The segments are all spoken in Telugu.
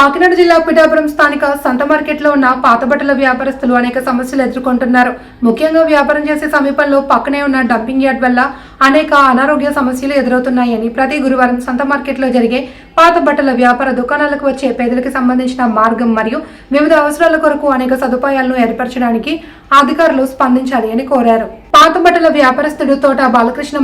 కాకినాడ జిల్లా పిఠాపురం స్థానిక సంత మార్కెట్లో ఉన్న పాత బట్టల వ్యాపారస్తులు అనేక సమస్యలు ఎదుర్కొంటున్నారు. ముఖ్యంగా వ్యాపారం చేసే సమీపంలో పక్కనే ఉన్న డంపింగ్ యార్డ్ వల్ల అనేక అనారోగ్య సమస్యలు ఎదురవుతున్నాయని ప్రతి గురువారం సొంత మార్కెట్లో జరిగే పాత బట్టల వ్యాపార దుకాణాలకు వచ్చే పేదలకు సంబంధించిన మార్గం మరియు వివిధ అవసరాల కొరకు అనేక సదుపాయాలను ఏర్పరచడానికి అధికారులు స్పందించాలి అని కోరారు. పాత బట్టల వ్యాపారస్తుడు తోట బాలకృష్ణ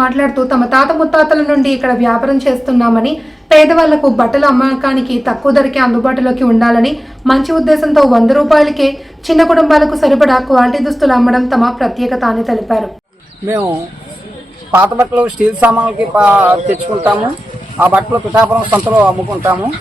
మాట్లాడుతూ తమ తాత ముత్తాతల నుండి ఇక్కడ వ్యాపారం చేస్తున్నామని పేదవాళ్ళకు బట్టల అమ్మకానికి తక్కువ ధరకే అందుబాటులోకి ఉండాలని మంచి ఉద్దేశంతో వంద రూపాయలకే చిన్న కుటుంబాలకు సరిపడా క్వాలిటీ దుస్తులు అమ్మడం తమ ప్రత్యేకత అని తెలిపారు. మేము పాత బట్టలు స్టీల్ సామాన్లకి పా- తెచ్చుకుంటాము. ఆ బట్టలు పిఠాపురం సంతలో అమ్ముకుంటాము.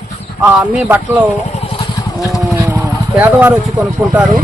ఆ అమ్మే బట్టలు పేదవారు వచ్చి కొనుక్కుంటారు.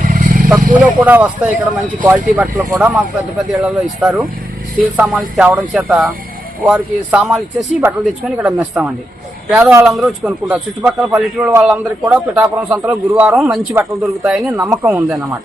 తక్కువలో కూడా వస్తాయి. ఇక్కడ మంచి క్వాలిటీ బట్టలు కూడా మాకు పెద్ద పెద్ద ఇళ్ళలో ఇస్తారు. స్టీల్ సామాన్లు తేవడం చేత వారికి సామాన్లు ఇచ్చేసి బట్టలు తెచ్చుకొని ఇక్కడ అమ్మేస్తామండి. పేదవాళ్ళందరూ వచ్చి కొనుక్కుంటారు. చుట్టుపక్కల పల్లెటూరు వాళ్ళందరికీ కూడా పిఠాపురం సంతలో గురువారం మంచి బట్టలు దొరుకుతాయని నమ్మకం ఉందన్నమాట.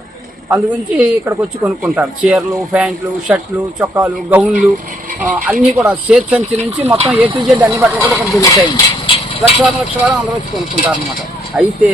అందుగురించి ఇక్కడికి వచ్చి కొనుక్కుంటారు. చీరలు ప్యాంట్లు షర్ట్లు చొక్కాలు గౌన్లు అన్నీ కూడా చేతి సంచి నుంచి మొత్తం ఏ టు జెడ్ అన్ని బట్టలు కూడా ఇక్కడ దొరుకుతాయి. లక్షవారం లక్షవారం అందరూ వచ్చి కొనుక్కుంటారు అనమాట అయితే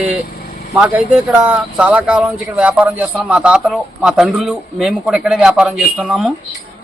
మాకైతే ఇక్కడ చాలా కాలం నుంచి ఇక్కడ వ్యాపారం చేస్తున్నాం. మా తాతలు మా తండ్రులు మేము కూడా ఇక్కడే వ్యాపారం చేస్తున్నాము.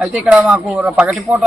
అయితే ఇక్కడ మాకు పగటిపూట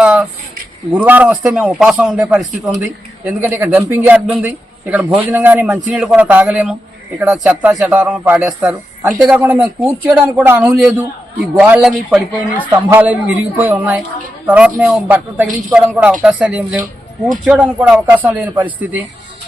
గురువారం వస్తే మేము ఉపాసం ఉండే పరిస్థితి ఉంది. ఎందుకంటే ఇక్కడ డంపింగ్ యార్డ్ ఉంది. ఇక్కడ భోజనం కానీ మంచినీళ్ళు కూడా తాగలేము. ఇక్కడ చెత్త చెటారం పాడేస్తారు. అంతేకాకుండా మేము కూర్చోడానికి కూడా అనువు లేదు. ఈ గోళ్ళవి పడిపోయినాయి స్తంభాలవి విరిగిపోయి ఉన్నాయి. తర్వాత మేము బట్టలు తగిలించుకోవడానికి కూడా అవకాశాలు ఏం లేవు. కూర్చోడానికి కూడా అవకాశం లేని పరిస్థితి.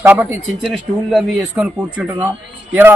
కాబట్టి చిన్న చిన్న స్టూళ్ళు అవి వేసుకొని కూర్చుంటున్నాం. ఇలా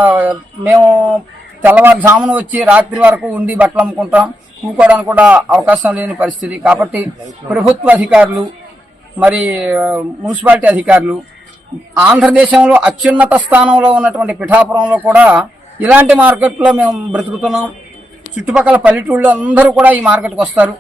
మేము తెల్లవారుజామున వచ్చి రాత్రి వరకు ఉండి బట్టలు అమ్ముకుంటాం. కూకోవడానికి కూడా అవకాశం లేని పరిస్థితి. కాబట్టి ప్రభుత్వ అధికారులు మరి మున్సిపాలిటీ అధికారులు ఆంధ్రదేశంలో అత్యున్నత స్థానంలో ఉన్నటువంటి పిఠాపురంలో కూడా ఇలాంటి మార్కెట్లో మేము బ్రతుకుతున్నాం. చుట్టుపక్కల పల్లెటూళ్ళు అందరూ కూడా ఈ మార్కెట్కి వస్తారు.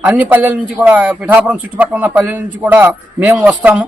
అన్ని పల్లెల నుంచి కూడా పిఠాపురం చుట్టుపక్కల ఉన్న పల్లెల నుంచి కూడా మేము వస్తాము.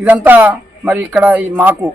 ఇదంతా మరి ఇక్కడ మాకు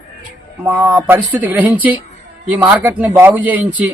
మా పరిస్థితి గ్రహించి ఈ మార్కెట్ని బాగు చేయించి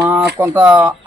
మా కొంత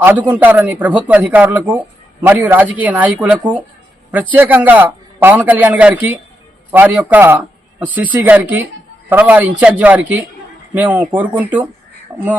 ఆదుకుంటారని ప్రభుత్వ అధికారులకు మరియు రాజకీయ నాయకులకు ప్రత్యేకంగా పవన్ కళ్యాణ్ గారికి వారి యొక్క సిసి గారికి తర్వాత ఇన్ఛార్జ్ వారికి మేము కోరుకుంటూ మా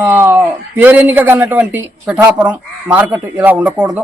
పేరెన్నిక కన్నటువంటి పిఠాపురం మార్కెట్ ఇలా ఉండకూడదు.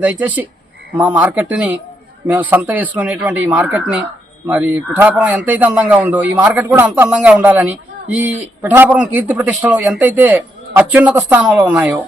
దయచేసి మా మార్కెట్ని మేము సంత వేసుకునేటువంటి ఈ మార్కెట్ని మరి పిఠాపురం ఎంతైతే అందంగా ఉందో ఈ మార్కెట్ కూడా అంత అందంగా ఉండాలని ఈ పిఠాపురం కీర్తి ప్రతిష్టలో ఎంతైతే అత్యున్నత స్థానంలో ఉన్నాయో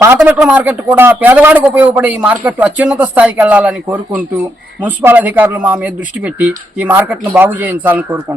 పాత మార్కెట్ కూడా పేదవాడికి ఉపయోగపడే ఈ మార్కెట్ అత్యున్నత స్థాయికి వెళ్ళాలని కోరుకుంటూ మున్సిపల్ అధికారులు మా మీద దృష్టి పెట్టి ఈ మార్కెట్ను బాగు చేయించాలని కోరుకుంటున్నాం.